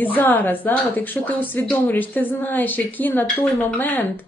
І зараз, да, от якщо ти усвідомлюєш, ти знаєш, які на той момент,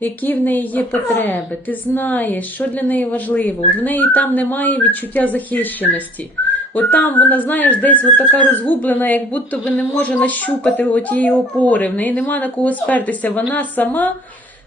які в неї є потреби, ти знаєш, що для неї важливо. В неї там немає відчуття захищеності. От там вона, знаєш, десь от така розгублена, як будто би не може нащупати отієї опори. В неї немає на кого спертися. Вона сама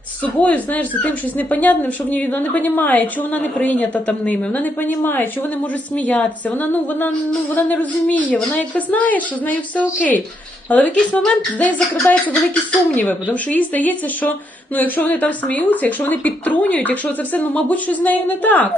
з собою, знаєш, за тим щось непонятним, що в ній вона не розуміє, чого вона не прийнята там ними. Вона не розуміє, чого вони можуть сміятися. Вона ну вона ну вона не розуміє. Вона якби знає, що з нею все окей. Але в якийсь момент в неї закрадаються великі сумніви, тому що їй здається, що ну, якщо вони там сміються, якщо вони підтрунюють, якщо це все, ну мабуть, щось з нею не так.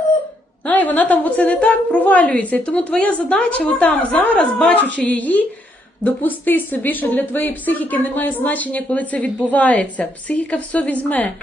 А, і вона там оце не так провалюється. І тому твоя задача, отам зараз, бачучи її, допусти собі, що для твоєї психіки немає значення, коли це відбувається. Психіка все візьме.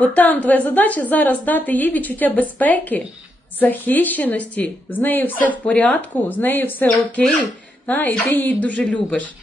От там твоя задача зараз дати їй відчуття безпеки, захищеності, з нею все в порядку, з нею все окей, та, і ти її дуже любиш.